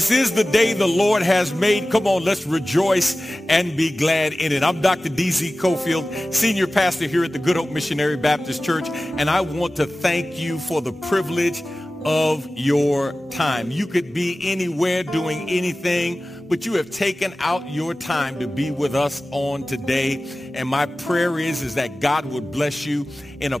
This is the day the Lord has made. Come on, let's rejoice and be glad in it. I'm Dr. D.Z. Cofield, Senior Pastor here at the Good Hope Missionary Baptist Church, and I want to thank you for the privilege of your time. You could be anywhere doing anything but you have taken out your time to be with us on today. And my prayer is, is that God would bless you in a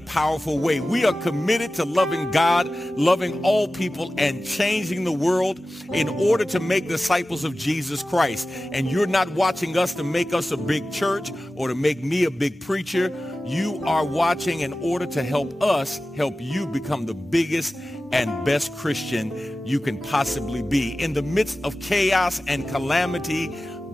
powerful way. We are committed to loving God, loving all people, and changing the world in order to make disciples of Jesus Christ. And you're not watching us to make us a big church or to make me a big preacher. You are watching in order to help us help you become the biggest and best Christian you can possibly be. In the midst of chaos and calamity,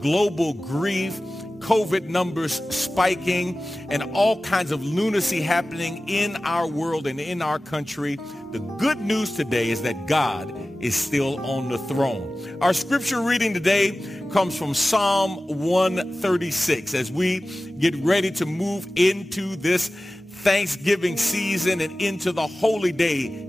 global grief, COVID numbers spiking, and all kinds of lunacy happening in our world and in our country, the good news today is that God is still on the throne. Our scripture reading today comes from Psalm 136 as we get ready to move into this Thanksgiving season and into the holy day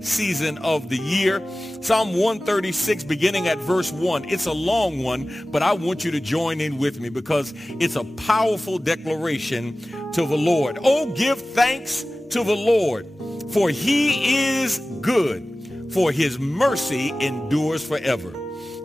season of the year. Psalm 136 beginning at verse 1. It's a long one, but I want you to join in with me because it's a powerful declaration to the Lord. Oh, give thanks to the Lord, for he is good, for his mercy endures forever.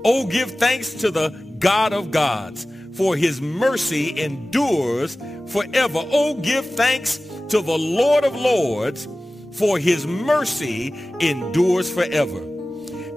Oh, give thanks to the God of gods, for his mercy endures forever. Oh, give thanks to the Lord of Lords, for his mercy endures forever.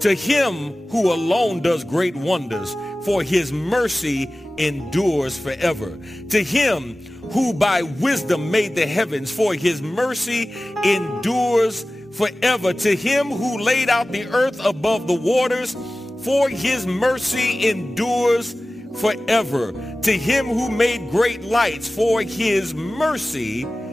To him who alone does great wonders, for his mercy endures forever. To him who by wisdom made the heavens, for his mercy endures forever. To him who laid out the earth above the waters, for his mercy endures forever. To him who made great lights, for his mercy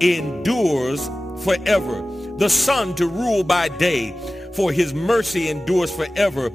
endures forever. The sun to rule by day, for his mercy endures forever.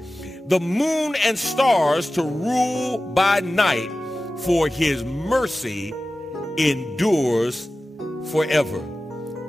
The moon and stars to rule by night, for his mercy endures forever.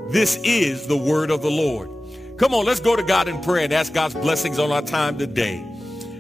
This is the word of the Lord. Come on, let's go to God in prayer and ask God's blessings on our time today.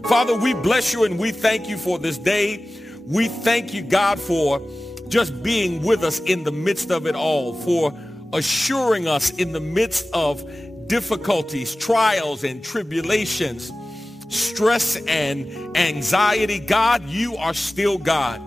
Father, we bless you and we thank you for this day. We thank you, God, for just being with us in the midst of it all, for assuring us in the midst of difficulties, trials, and tribulations, stress and anxiety. God, you are still God.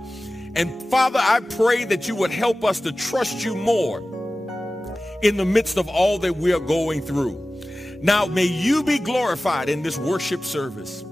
And Father, I pray that you would help us to trust you more in the midst of all that we are going through. Now, may you be glorified in this worship service.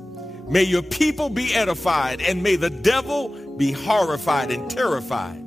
May your people be edified and may the devil be horrified and terrified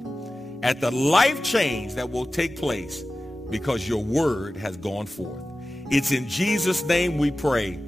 at the life change that will take place because your word has gone forth. It's in Jesus' name we pray.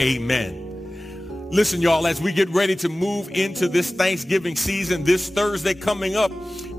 Amen. Listen, y'all, as we get ready to move into this Thanksgiving season, this Thursday coming up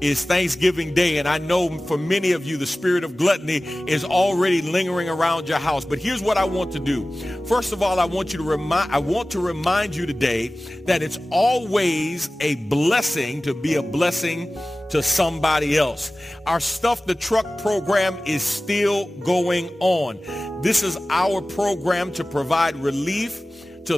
is Thanksgiving Day. And I know for many of you, the spirit of gluttony is already lingering around your house. But here's what I want to do. First of all, I want you to remind, I want to remind you today that it's always a blessing to be a blessing to somebody else. Our Stuff the Truck program is still going on. This is our program to provide relief to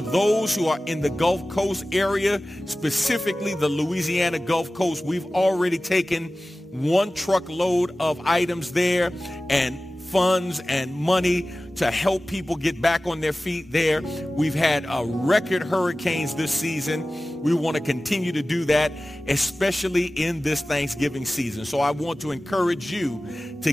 those who are in the Gulf Coast area, specifically the Louisiana Gulf Coast. We've already taken one truckload of items there and funds and money to help people get back on their feet there. We've had uh, record hurricanes this season. We want to continue to do that, especially in this Thanksgiving season. So I want to encourage you to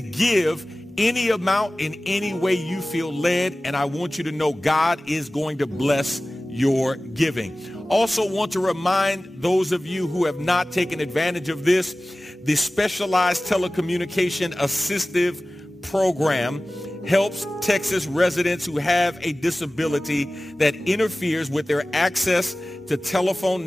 give any amount in any way you feel led. And I want you to know God is going to bless your giving. Also want to remind those of you who have not taken advantage of this, the specialized telecommunication assistive program helps Texas residents who have a disability that interferes with their access to telephone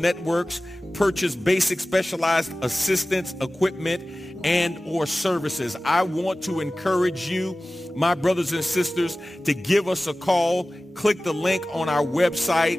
networks purchase basic specialized assistance equipment and or services. I want to encourage you, my brothers and sisters, to give us a call. Click the link on our website.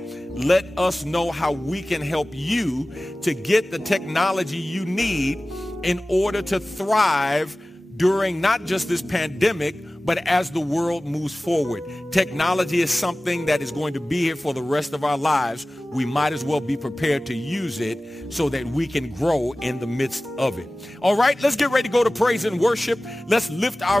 Let us know how we can help you to get the technology you need in order to thrive during not just this pandemic, but as the world moves forward. Technology is something that is going to be here for the rest of our lives. We might as well be prepared to use it so that we can grow in the midst of it. All right, let's get ready to go to praise and worship. Let's lift our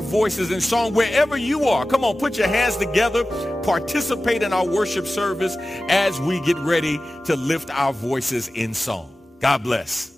voices in song wherever you are. Come on, put your hands together. Participate in our worship service as we get ready to lift our voices in song. God bless.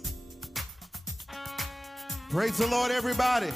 Praise the Lord, everybody.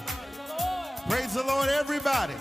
Praise the Lord, everybody.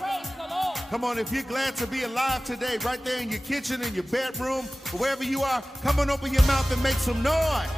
Come on, if you're glad to be alive today, right there in your kitchen, in your bedroom, wherever you are, come on, open your mouth and make some noise.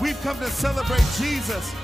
We've come to celebrate Jesus,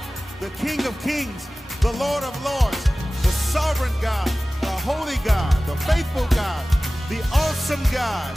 the King of Kings, the Lord of Lords, the sovereign God, the holy God, the faithful God, the awesome God.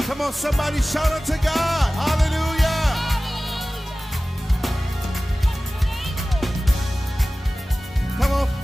Come on, somebody shout out to God. Hallelujah.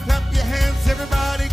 Clap your hands, everybody,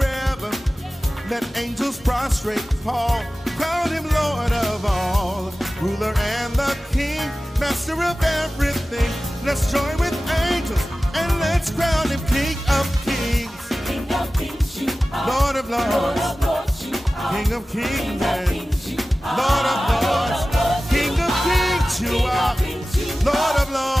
fall. Crown him Lord of all, ruler and the King, master of everything. Let's join with angels and let's crown him King of Kings, King of kings you are, Lord of Lord Lords, of lords you are, King of Kings, King of kings you are, Lord of Lords, King of Kings, you King of kings you are, Lord of Lords.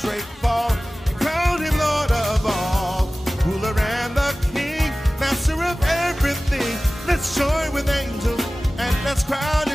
Prostrate fall. Crown him Lord of all, ruler and the King, master of everything. Let's join with angels and let's crown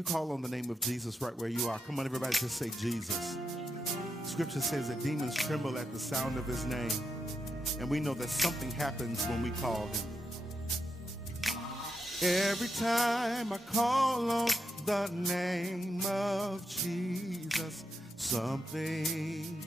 you call on the name of Jesus right where you are? Come on, everybody, just say Jesus. Scripture says that demons tremble at the sound of his name. And we know that something happens when we call him. Every time I call on the name of Jesus, something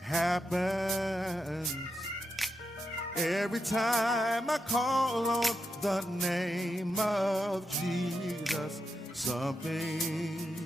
happens. Every time I call on the name of Jesus, something,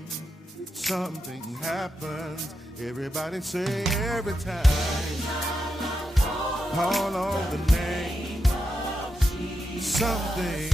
something happens. Everybody say every time. Call on the name. Something,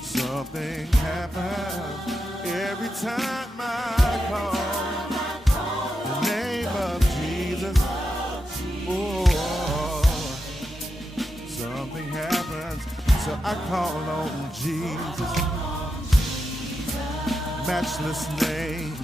something happens. Every time I call So I call on Jesus. Matchless name.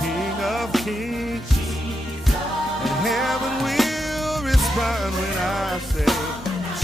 King of kings. And heaven will respond when I say,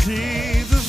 Jesus,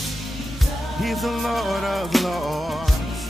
He's the Lord of lords.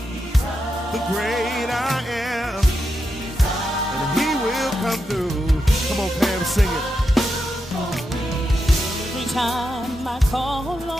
The great I am. And He will come through. Come on, Pam, sing it. Every time I call on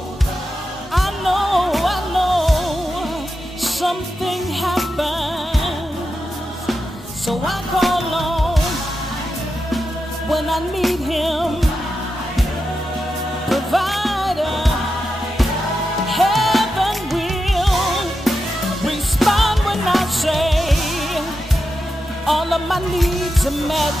my needs are met.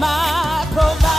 My provider.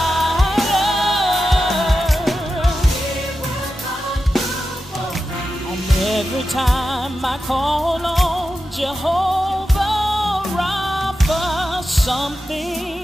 And every time I call on Jehovah Rapha, something,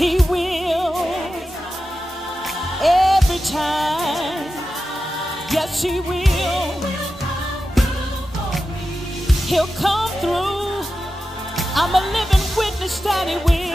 He will every time. Yes, he will. He'll come through. I'm a living witness that he will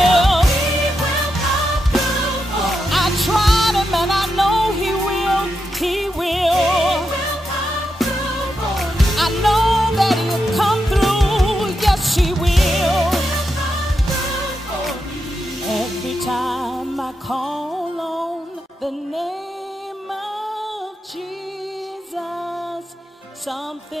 name of Jesus, something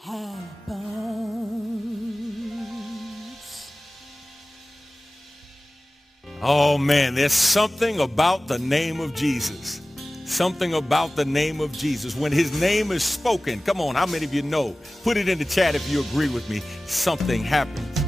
happens. Oh man, there's something about the name of Jesus. Something about the name of Jesus. When his name is spoken, come on, how many of you know? Put it in the chat if you agree with me. Something happens.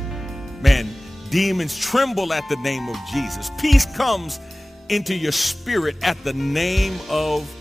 Man, demons tremble at the name of Jesus. Peace comes into your spirit at the name of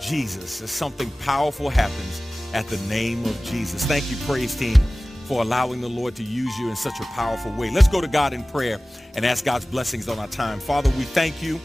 Jesus. Something powerful happens at the name of Jesus. Thank you, praise team, for allowing the Lord to use you in such a powerful way. Let's go to God in prayer and ask God's blessings on our time. Father, we thank you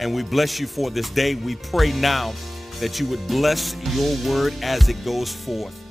and we bless you for this day. We pray now that you would bless your word as it goes forth.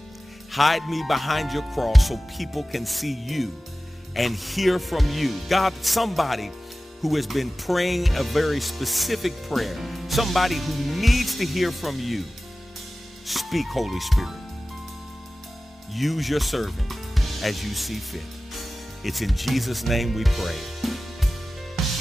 Hide me behind your cross so people can see you and hear from you. God, somebody who has been praying a very specific prayer, somebody who needs to hear from you, speak, Holy Spirit. Use your servant as you see fit. It's in Jesus' name we pray.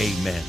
Amen.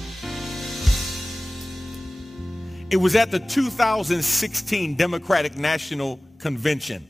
It was at the 2016 Democratic National Convention.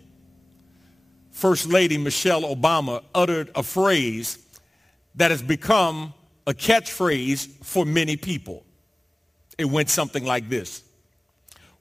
First Lady Michelle Obama uttered a phrase that has become a catchphrase for many people. It went something like this.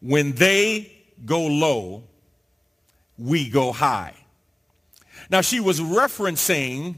When they go low, we go high. Now she was referencing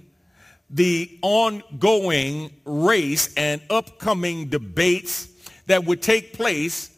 the ongoing race and upcoming debates that would take place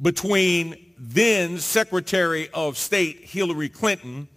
between then Secretary of State Hillary Clinton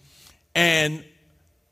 and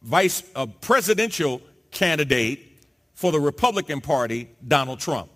vice uh, presidential candidate for the Republican Party, Donald Trump.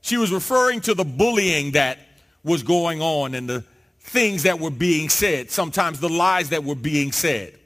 She was referring to the bullying that was going on and the things that were being said, sometimes the lies that were being said.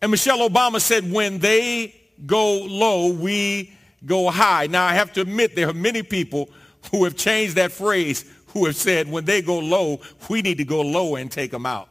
And Michelle Obama said, when they go low, we go high. Now, I have to admit there are many people who have changed that phrase who have said, when they go low, we need to go low and take them out.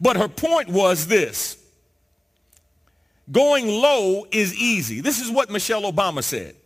But her point was this. Going low is easy. This is what Michelle Obama said,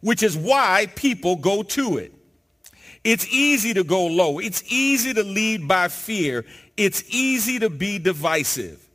which is why people go to it. It's easy to go low. It's easy to lead by fear. It's easy to be divisive.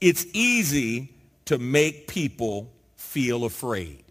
It's easy to make people feel afraid.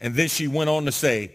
And then she went on to say,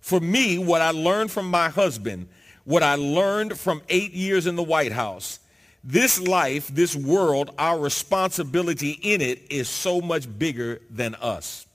for me, what I learned from my husband, what I learned from eight years in the White House, this life, this world, our responsibility in it is so much bigger than us.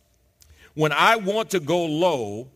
When I want to go low,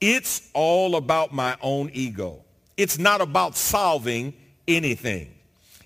it's all about my own ego. It's not about solving anything.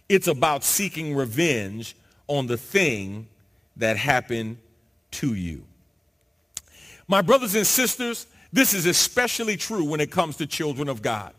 It's about seeking revenge on the thing that happened to you. My brothers and sisters, this is especially true when it comes to children of God.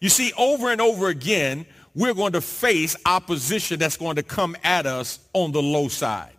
You see, over and over again, we're going to face opposition that's going to come at us on the low side.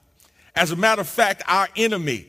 As a matter of fact, our enemy,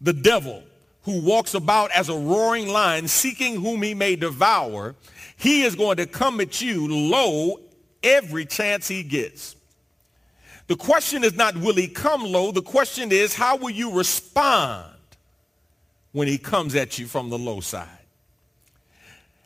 the devil, who walks about as a roaring lion seeking whom he may devour, he is going to come at you low every chance he gets. The question is not will he come low? The question is how will you respond when he comes at you from the low side?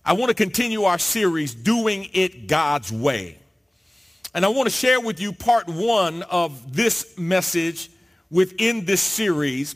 I want to continue our series, Doing It God's Way. And I want to share with you part one of this message within this series.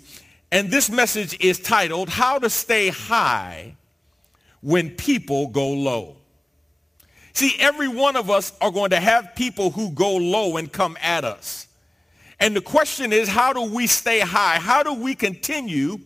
And this message is titled, How to Stay High When People Go Low. See, every one of us are going to have people who go low and come at us. And the question is, how do we stay high? How do we continue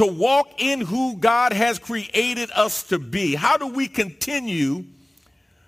to walk in who God has created us to be? How do we continue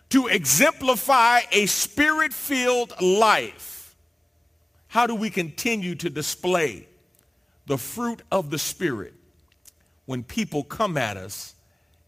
to exemplify a spirit-filled life? How do we continue to display the fruit of the Spirit when people come at us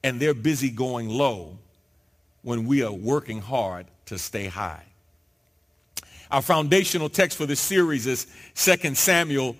and they're busy going low when we are working hard to stay high? Our foundational text for this series is 2 Samuel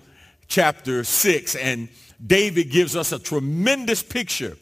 chapter 6 and David gives us a tremendous picture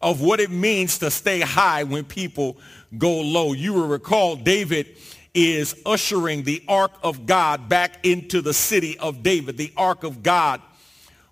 of what it means to stay high when people go low. You will recall David is ushering the ark of God back into the city of David. The ark of God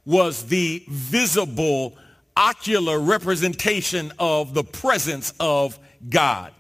was the visible ocular representation of the presence of God.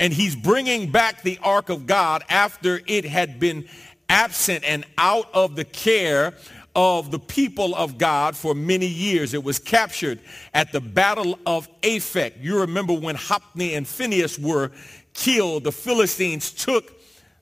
And he's bringing back the ark of God after it had been absent and out of the care of the people of God for many years. It was captured at the Battle of Aphek. You remember when Hophni and Phineas were killed, the Philistines took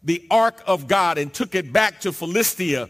the ark of God and took it back to Philistia.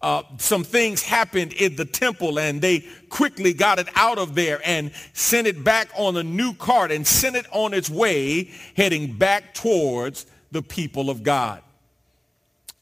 Uh, some things happened in the temple and they quickly got it out of there and sent it back on a new cart and sent it on its way heading back towards the people of God.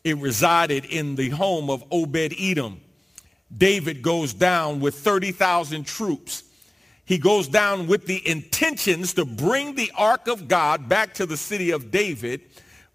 It resided in the home of Obed-Edom. David goes down with 30,000 troops. He goes down with the intentions to bring the ark of God back to the city of David,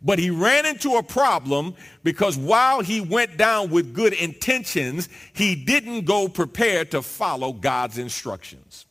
but he ran into a problem because while he went down with good intentions, he didn't go prepared to follow God's instructions.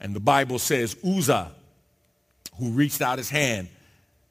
And the Bible says Uzzah, who reached out his hand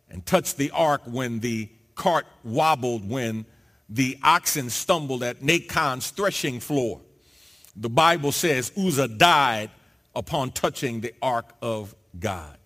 and touched the ark when the cart wobbled, when the oxen stumbled at Nachon's threshing floor. The Bible says Uzzah died upon touching the ark of God.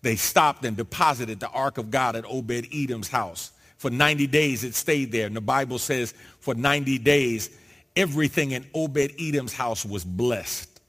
They stopped and deposited the ark of God at Obed-Edom's house. For 90 days it stayed there. And the Bible says for 90 days, everything in Obed-Edom's house was blessed.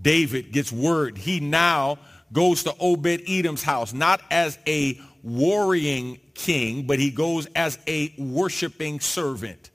David gets word. He now goes to Obed-Edom's house, not as a worrying king, but he goes as a worshiping servant.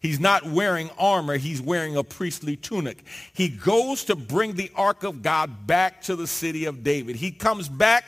He's not wearing armor. He's wearing a priestly tunic. He goes to bring the ark of God back to the city of David. He comes back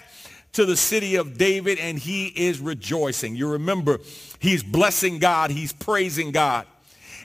to the city of David and he is rejoicing. You remember, he's blessing God. He's praising God.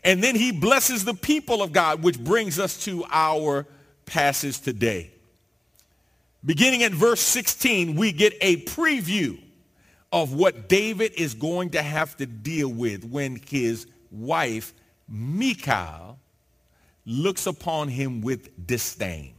And then he blesses the people of God, which brings us to our passage today. Beginning at verse 16, we get a preview of what David is going to have to deal with when his wife, Michal, looks upon him with disdain.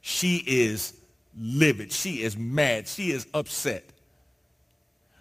She is livid. She is mad. She is upset.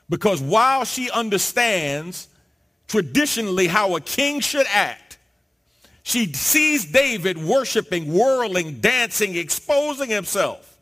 Because while she understands traditionally how a king should act, she sees David worshiping, whirling, dancing, exposing himself.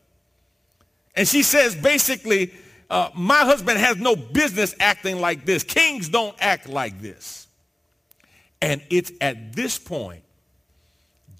And she says basically, uh, my husband has no business acting like this. Kings don't act like this. And it's at this point,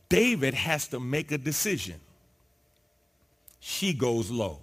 David has to make a decision. She goes low.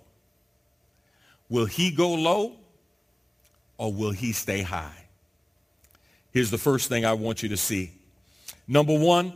Will he go low or will he stay high? Here's the first thing I want you to see. Number one,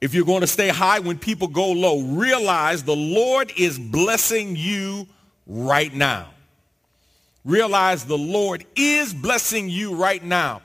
if you're going to stay high when people go low, realize the Lord is blessing you right now. Realize the Lord is blessing you right now.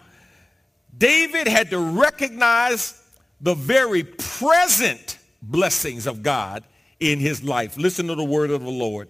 David had to recognize the very present blessings of God in his life. Listen to the word of the Lord.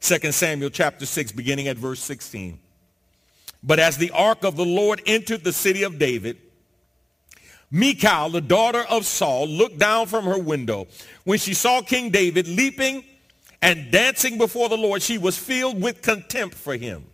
2 Samuel chapter 6, beginning at verse 16. But as the ark of the Lord entered the city of David, Michal, the daughter of Saul, looked down from her window. When she saw King David leaping and dancing before the Lord, she was filled with contempt for him.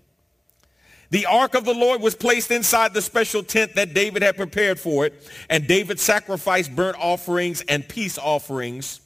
The ark of the Lord was placed inside the special tent that David had prepared for it, and David sacrificed burnt offerings and peace offerings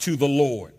to the Lord.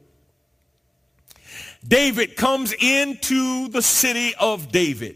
David comes into the city of David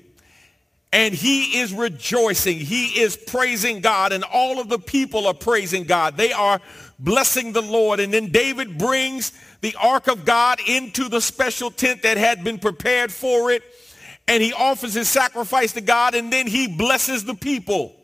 and he is rejoicing. He is praising God and all of the people are praising God. They are blessing the Lord. And then David brings the ark of God into the special tent that had been prepared for it and he offers his sacrifice to God and then he blesses the people.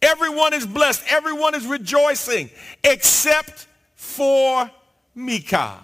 Everyone is blessed. Everyone is rejoicing except for Michal.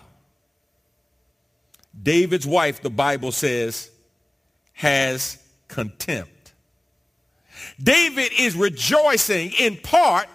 David's wife, the Bible says, has contempt. David is rejoicing in part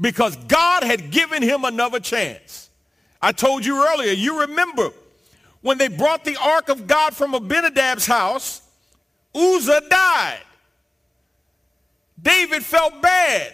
because God had given him another chance. I told you earlier, you remember when they brought the ark of God from Abinadab's house, Uzzah died. David felt bad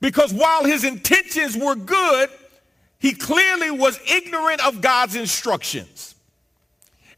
because while his intentions were good, he clearly was ignorant of God's instructions.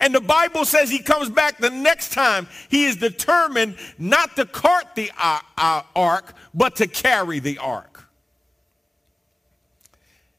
And the Bible says he comes back the next time he is determined not to cart the uh, uh, ark, but to carry the ark.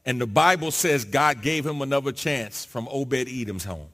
And the Bible says God gave him another chance from Obed-Edom's home.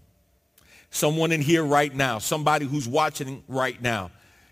Someone in here right now, somebody who's watching right now,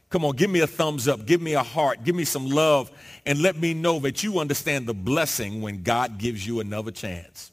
come on, give me a thumbs up, give me a heart, give me some love, and let me know that you understand the blessing when God gives you another chance.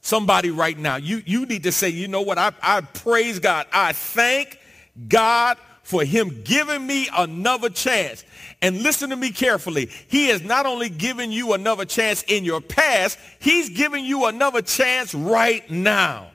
Somebody right now, you, you need to say, you know what, I, I praise God. I thank God for him giving me another chance. And listen to me carefully. He has not only given you another chance in your past, he's giving you another chance right now.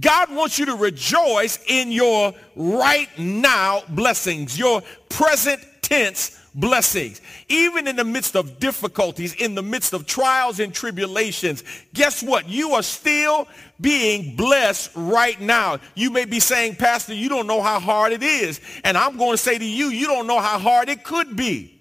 God wants you to rejoice in your right now blessings, your present tense blessings. Even in the midst of difficulties, in the midst of trials and tribulations, guess what? You are still being blessed right now. You may be saying, Pastor, you don't know how hard it is. And I'm going to say to you, you don't know how hard it could be.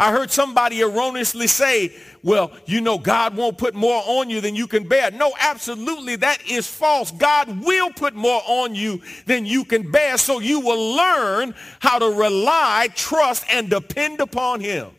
I heard somebody erroneously say, well, you know, God won't put more on you than you can bear. No, absolutely, that is false. God will put more on you than you can bear, so you will learn how to rely, trust, and depend upon him.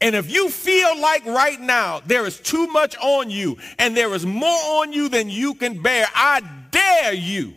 And if you feel like right now there is too much on you and there is more on you than you can bear, I dare you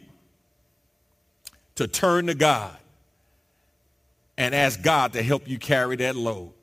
to turn to God and ask God to help you carry that load.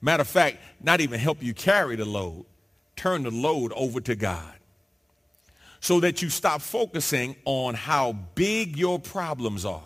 Matter of fact, not even help you carry the load. Turn the load over to God so that you stop focusing on how big your problems are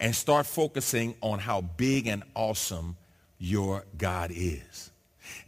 and start focusing on how big and awesome your God is.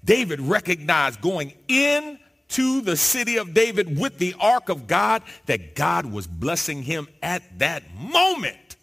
David recognized going into the city of David with the ark of God that God was blessing him at that moment.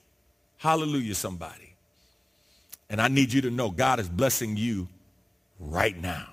Hallelujah, somebody. And I need you to know God is blessing you right now.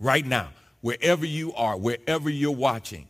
Right now, wherever you are, wherever you're watching.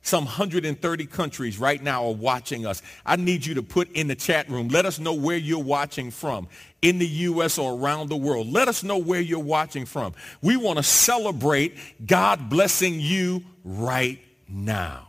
Some 130 countries right now are watching us. I need you to put in the chat room, let us know where you're watching from in the U.S. or around the world. Let us know where you're watching from. We want to celebrate God blessing you right now.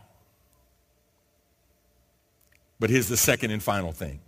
But here's the second and final thing.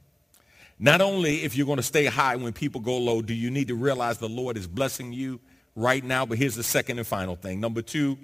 Not only if you're going to stay high when people go low, do you need to realize the Lord is blessing you right now? But here's the second and final thing. Number two,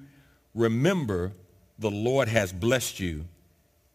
remember the Lord has blessed you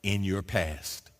in your past.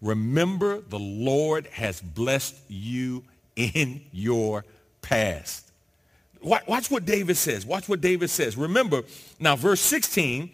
Remember the Lord has blessed you in your past. Watch what David says. Watch what David says. Remember, now verse 16,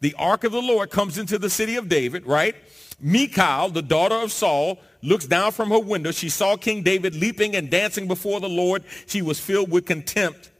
the ark of the Lord comes into the city of David, right? Michal, the daughter of Saul, looks down from her window. She saw King David leaping and dancing before the Lord. She was filled with contempt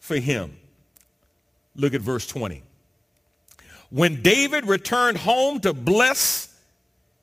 for him. Look at verse 20. When David returned home to bless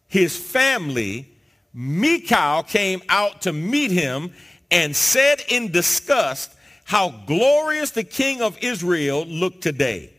his family, Michal came out to meet him and said in disgust, how glorious the king of Israel looked today.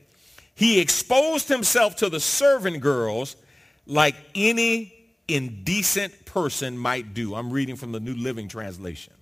He exposed himself to the servant girls like any indecent person might do. I'm reading from the New Living Translation.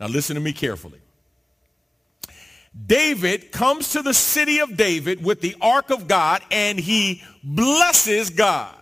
Now listen to me carefully. David comes to the city of David with the ark of God and he blesses God.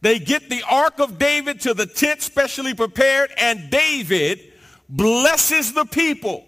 They get the ark of David to the tent specially prepared and David blesses the people.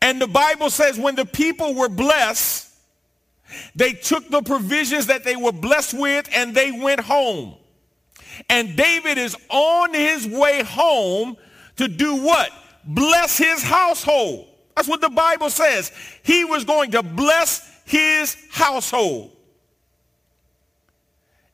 And the Bible says when the people were blessed, they took the provisions that they were blessed with and they went home. And David is on his way home to do what? Bless his household. That's what the Bible says. He was going to bless his household.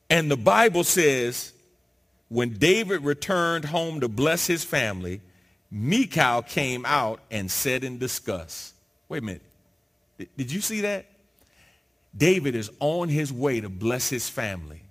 And the Bible says when David returned home to bless his family, Michal came out and said in disgust, wait a minute, did you see that? David is on his way to bless his family.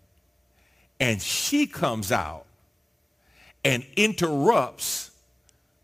And she comes out and interrupts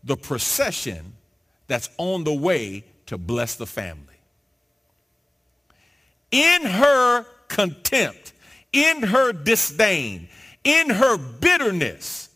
the procession that's on the way to bless the family. In her contempt, in her disdain, in her bitterness,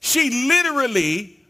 she literally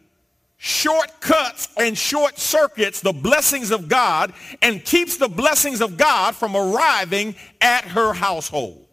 shortcuts and short circuits the blessings of God and keeps the blessings of God from arriving at her household.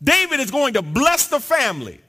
David is going to bless the family,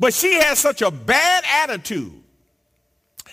But she has such a bad attitude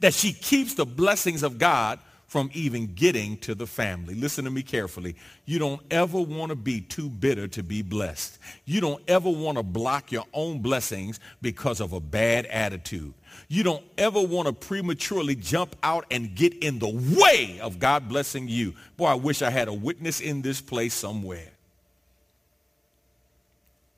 that she keeps the blessings of God from even getting to the family. Listen to me carefully. You don't ever want to be too bitter to be blessed. You don't ever want to block your own blessings because of a bad attitude. You don't ever want to prematurely jump out and get in the way of God blessing you. Boy, I wish I had a witness in this place somewhere.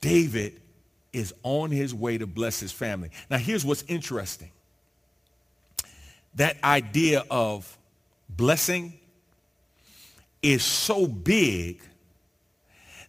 David is on his way to bless his family. Now, here's what's interesting that idea of blessing is so big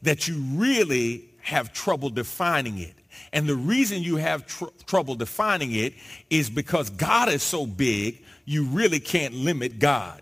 that you really have trouble defining it. And the reason you have tr- trouble defining it is because God is so big, you really can't limit God.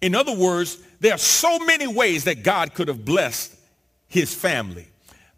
In other words, there are so many ways that God could have blessed his family.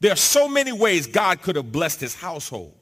There are so many ways God could have blessed his household.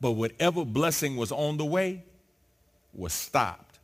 But whatever blessing was on the way, was stopped,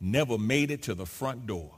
never made it to the front door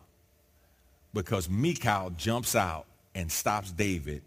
because Michal jumps out and stops David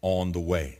on the way.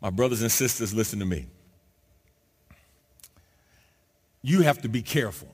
My brothers and sisters, listen to me. You have to be careful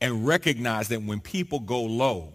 and recognize that when people go low,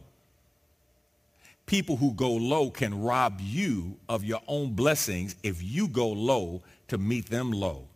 people who go low can rob you of your own blessings if you go low to meet them low.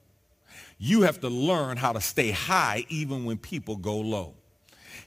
You have to learn how to stay high even when people go low.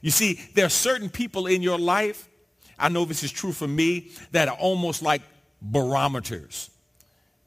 You see, there are certain people in your life, I know this is true for me, that are almost like barometers.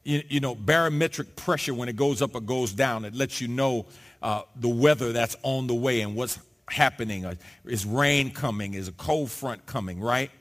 You, you know, barometric pressure when it goes up or goes down, it lets you know uh, the weather that's on the way and what's happening. Uh, is rain coming? Is a cold front coming, right?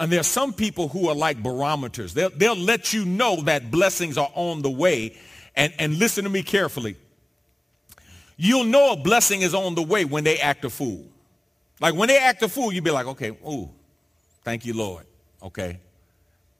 And there are some people who are like barometers. They'll, they'll let you know that blessings are on the way and, and listen to me carefully. You'll know a blessing is on the way when they act a fool. Like when they act a fool, you'll be like, okay, ooh, thank you, Lord. Okay.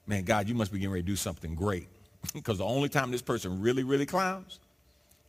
Man, God, you must be getting ready to do something great. because the only time this person really, really clowns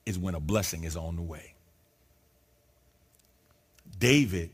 is when a blessing is on the way. David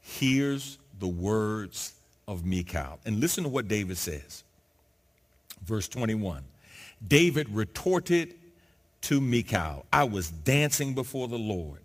hears the words of Michal. And listen to what David says. Verse 21. David retorted to Michal, I was dancing before the Lord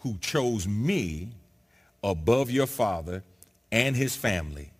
who chose me above your father and his family.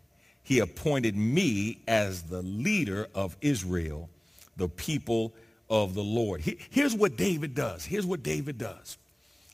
He appointed me as the leader of Israel, the people of the Lord. Here's what David does. Here's what David does.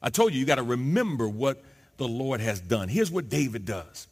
I told you, you got to remember what the Lord has done. Here's what David does.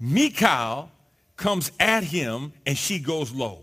Michal comes at him and she goes low.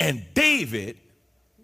And David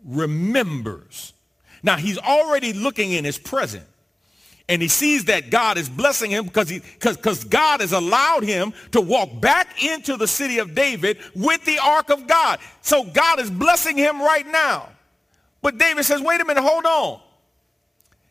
remembers. Now he's already looking in his present. And he sees that God is blessing him because he because God has allowed him to walk back into the city of David with the ark of God. So God is blessing him right now. But David says, wait a minute, hold on.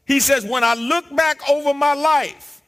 He says, when I look back over my life,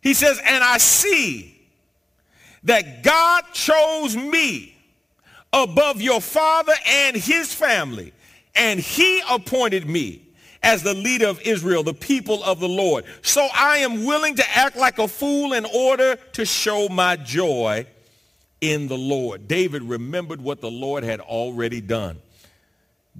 he says, and I see that God chose me above your father and his family. And he appointed me as the leader of Israel, the people of the Lord. So I am willing to act like a fool in order to show my joy in the Lord. David remembered what the Lord had already done.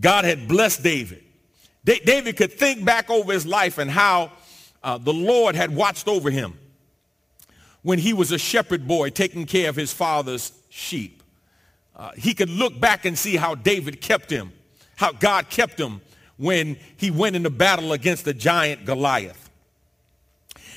God had blessed David. Da- David could think back over his life and how uh, the Lord had watched over him when he was a shepherd boy taking care of his father's sheep. Uh, he could look back and see how David kept him, how God kept him when he went into battle against the giant Goliath.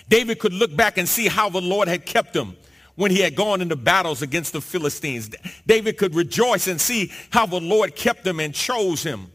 David could look back and see how the Lord had kept him when he had gone into battles against the Philistines. David could rejoice and see how the Lord kept him and chose him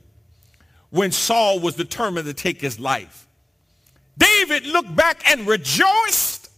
when Saul was determined to take his life. David looked back and rejoiced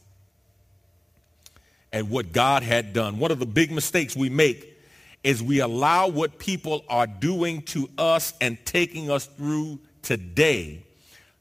at what God had done. One of the big mistakes we make is we allow what people are doing to us and taking us through today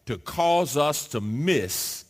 to cause us to miss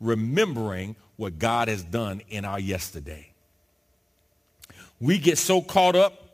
remembering what God has done in our yesterday. We get so caught up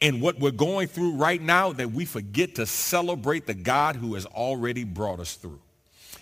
in what we're going through right now that we forget to celebrate the God who has already brought us through.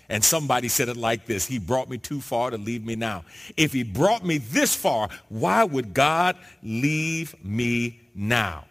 And somebody said it like this, he brought me too far to leave me now. If he brought me this far, why would God leave me now?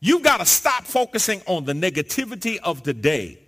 You've got to stop focusing on the negativity of the day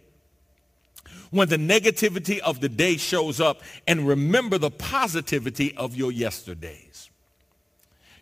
when the negativity of the day shows up and remember the positivity of your yesterdays.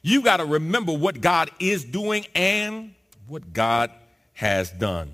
You got to remember what God is doing and what God has done.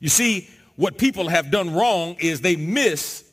You see, what people have done wrong is they miss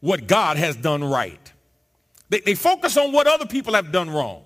what God has done right. They, they focus on what other people have done wrong.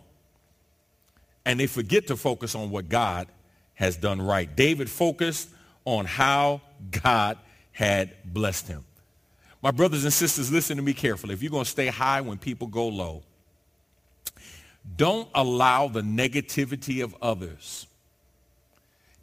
And they forget to focus on what God has done right. David focused on how God had blessed him. My brothers and sisters, listen to me carefully. If you're going to stay high when people go low, don't allow the negativity of others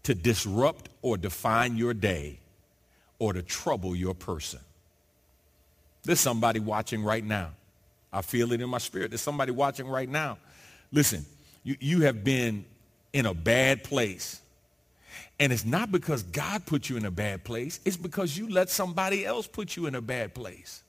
to disrupt or define your day or to trouble your person. There's somebody watching right now. I feel it in my spirit. There's somebody watching right now. Listen, you, you have been in a bad place. And it's not because God put you in a bad place. It's because you let somebody else put you in a bad place.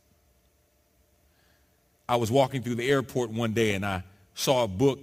I was walking through the airport one day and I saw a book,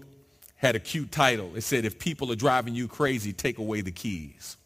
had a cute title. It said, if people are driving you crazy, take away the keys.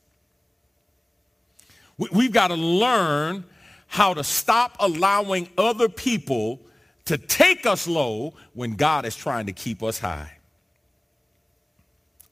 We've got to learn how to stop allowing other people to take us low when God is trying to keep us high.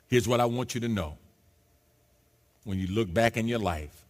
Here's what I want you to know. When you look back in your life,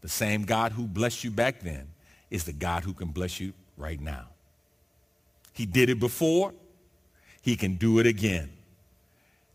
the same God who blessed you back then is the God who can bless you right now. He did it before. He can do it again.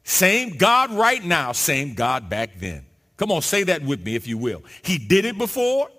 Same God right now, same God back then. Come on, say that with me if you will. He did it before.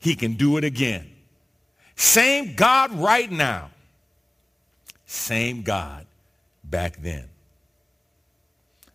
He can do it again. Same God right now. Same God back then.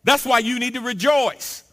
That's why you need to rejoice.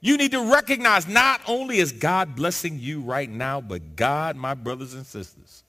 You need to recognize not only is God blessing you right now, but God, my brothers and sisters,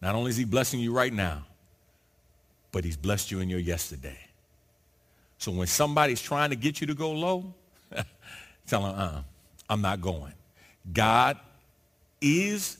not only is he blessing you right now, but he's blessed you in your yesterday. So when somebody's trying to get you to go low, tell them, uh-uh, I'm not going. God is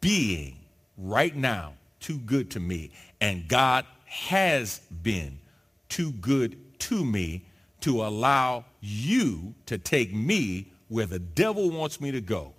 being right now too good to me. And God has been too good to me to allow you to take me where the devil wants me to go.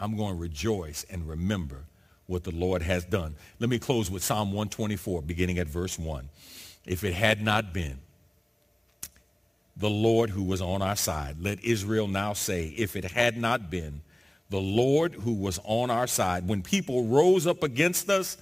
I'm going to rejoice and remember what the Lord has done. Let me close with Psalm 124, beginning at verse 1. If it had not been the Lord who was on our side, let Israel now say, if it had not been the Lord who was on our side, when people rose up against us,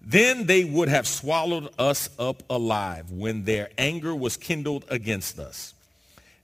then they would have swallowed us up alive when their anger was kindled against us.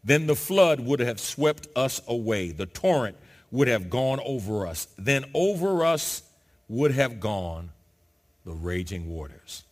Then the flood would have swept us away. The torrent would have gone over us. Then over us would have gone the raging waters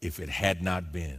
if it had not been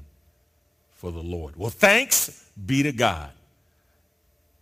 for the Lord. Well, thanks be to God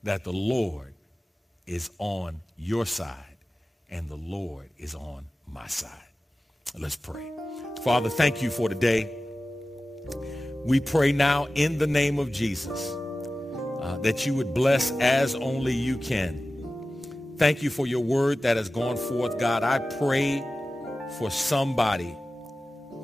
that the Lord is on your side and the Lord is on my side. Let's pray. Father, thank you for today. We pray now in the name of Jesus uh, that you would bless as only you can. Thank you for your word that has gone forth, God. I pray for somebody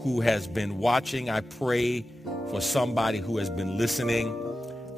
who has been watching. I pray for somebody who has been listening.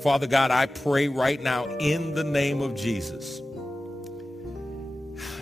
Father God, I pray right now in the name of Jesus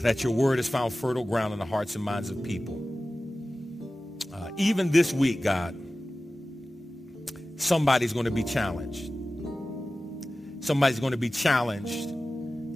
that your word has found fertile ground in the hearts and minds of people even this week, God, somebody's going to be challenged. Somebody's going to be challenged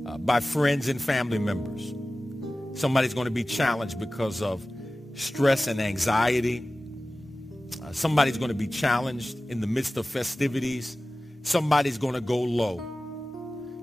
uh, by friends and family members. Somebody's going to be challenged because of stress and anxiety. Uh, somebody's going to be challenged in the midst of festivities. Somebody's going to go low.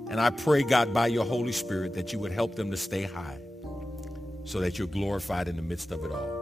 And I pray, God, by your Holy Spirit, that you would help them to stay high so that you're glorified in the midst of it all.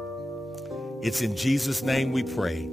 It's in Jesus' name we pray.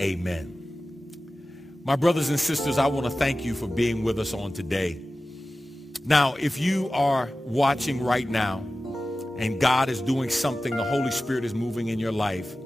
Amen. My brothers and sisters, I want to thank you for being with us on today. Now, if you are watching right now and God is doing something, the Holy Spirit is moving in your life,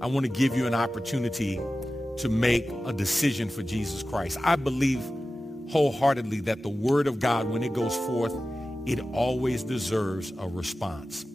I want to give you an opportunity to make a decision for Jesus Christ. I believe wholeheartedly that the word of God, when it goes forth, it always deserves a response.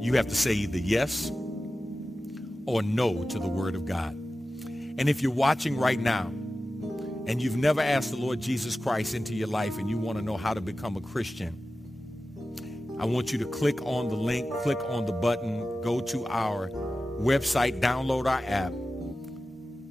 You have to say either yes or no to the word of God. And if you're watching right now and you've never asked the Lord Jesus Christ into your life and you want to know how to become a Christian, I want you to click on the link, click on the button, go to our website, download our app,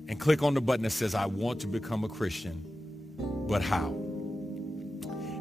and click on the button that says, I want to become a Christian, but how?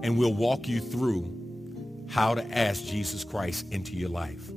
And we'll walk you through how to ask Jesus Christ into your life.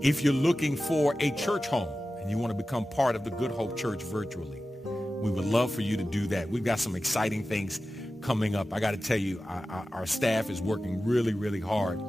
If you're looking for a church home and you want to become part of the Good Hope Church virtually, we would love for you to do that. We've got some exciting things coming up. I got to tell you, our, staff is working really, really hard.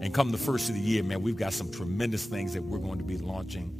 And come the first of the year, man, we've got some tremendous things that we're going to be launching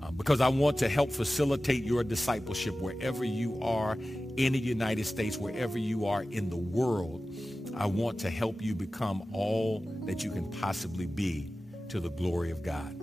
uh, because I want to help facilitate your discipleship wherever you are in the United States, wherever you are in the world. I want to help you become all that you can possibly be to the glory of God.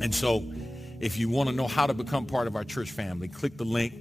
And so if you want to know how to become part of our church family, click the link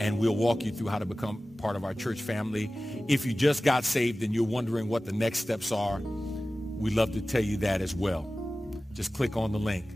and we'll walk you through how to become part of our church family. If you just got saved and you're wondering what the next steps are, we'd love to tell you that as well. Just click on the link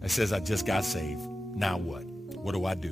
that says, I just got saved. Now what? What do I do?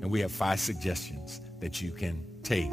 And we have five suggestions that you can take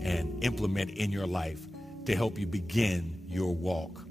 and implement in your life to help you begin your walk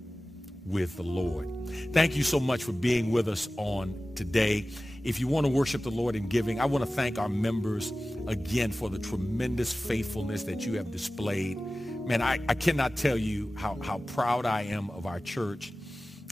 with the Lord. Thank you so much for being with us on today. If you want to worship the Lord in giving, I want to thank our members again for the tremendous faithfulness that you have displayed. Man, I, I cannot tell you how, how proud I am of our church,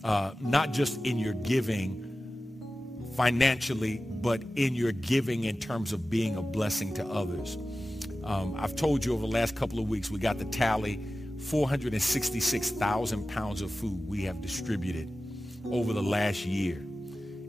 uh, not just in your giving financially, but in your giving in terms of being a blessing to others. Um, I've told you over the last couple of weeks, we got the tally 466,000 pounds of food we have distributed over the last year.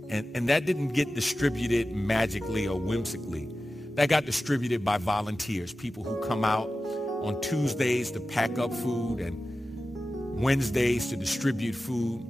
And, and that didn't get distributed magically or whimsically. That got distributed by volunteers, people who come out on Tuesdays to pack up food and Wednesdays to distribute food.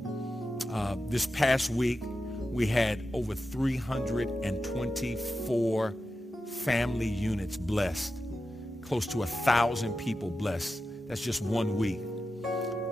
Uh, this past week, we had over 324 family units blessed, close to a thousand people blessed that's just one week.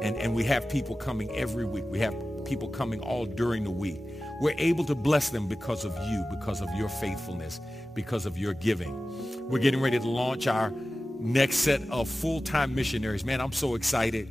And, and we have people coming every week. We have people coming all during the week. We're able to bless them because of you, because of your faithfulness, because of your giving. We're getting ready to launch our next set of full-time missionaries. Man, I'm so excited.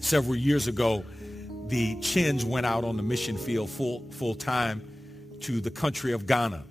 Several years ago, the Chins went out on the mission field full, full-time to the country of Ghana.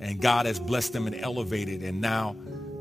And God has blessed them and elevated. And now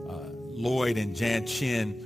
uh, Lloyd and Jan Chin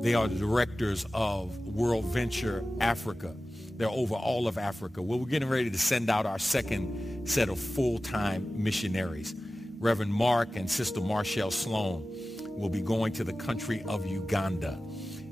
they are the directors of World Venture Africa. They're over all of Africa. Well, we're getting ready to send out our second set of full-time missionaries. Reverend Mark and Sister Marshall Sloan will be going to the country of Uganda.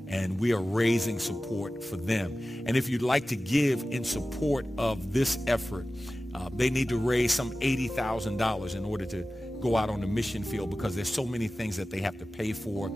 And we are raising support for them. And if you'd like to give in support of this effort, uh, they need to raise some $80,000 in order to go out on the mission field because there's so many things that they have to pay for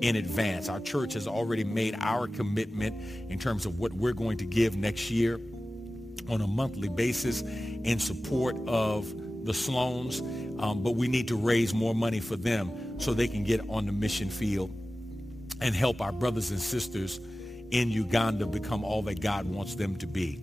in advance. Our church has already made our commitment in terms of what we're going to give next year on a monthly basis in support of the Sloans, um, but we need to raise more money for them so they can get on the mission field and help our brothers and sisters in Uganda become all that God wants them to be.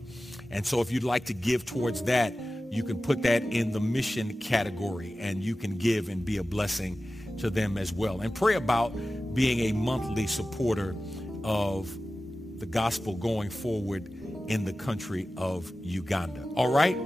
And so if you'd like to give towards that, you can put that in the mission category and you can give and be a blessing to them as well. And pray about being a monthly supporter of the gospel going forward in the country of Uganda. All right?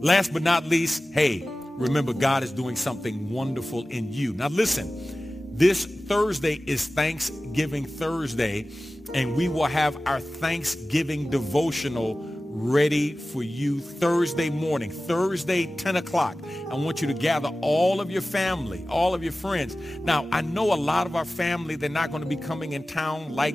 Last but not least, hey, remember God is doing something wonderful in you. Now listen, this Thursday is Thanksgiving Thursday, and we will have our Thanksgiving devotional ready for you Thursday morning, Thursday, 10 o'clock. I want you to gather all of your family, all of your friends. Now, I know a lot of our family, they're not going to be coming in town like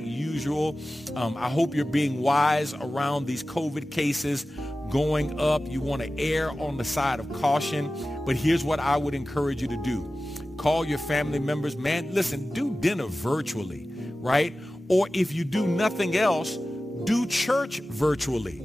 usual. Um, I hope you're being wise around these COVID cases going up. You want to err on the side of caution. But here's what I would encourage you to do. Call your family members. Man, listen, do dinner virtually, right? Or if you do nothing else, do church virtually.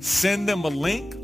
Send them a link.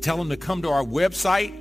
Tell them to come to our website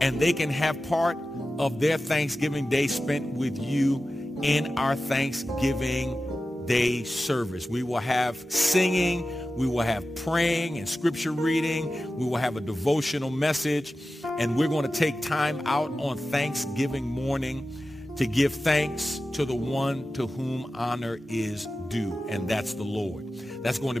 and they can have part of their Thanksgiving Day spent with you in our Thanksgiving Day service. We will have singing, we will have praying and scripture reading, we will have a devotional message, and we're going to take time out on Thanksgiving morning to give thanks to the one to whom honor is due, and that's the Lord. That's going to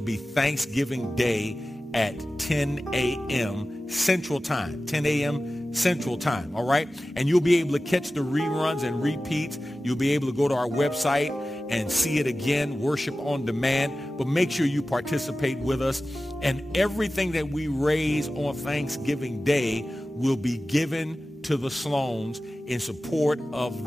be Thanksgiving Day at 10 a.m. Central Time, 10 a.m. Central Time, all right? And you'll be able to catch the reruns and repeats. You'll be able to go to our website and see it again, worship on demand. But make sure you participate with us. And everything that we raise on Thanksgiving Day will be given to the Sloans in support of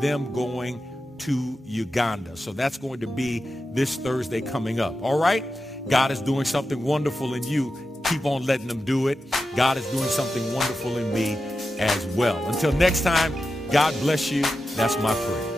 them going to Uganda. So that's going to be this Thursday coming up. All right? God is doing something wonderful in you. Keep on letting them do it. God is doing something wonderful in me as well. Until next time, God bless you. That's my prayer.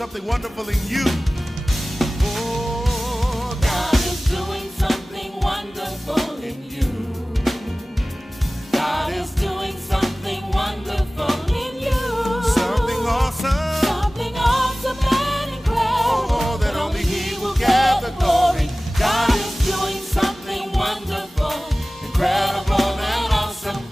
Something wonderful in you.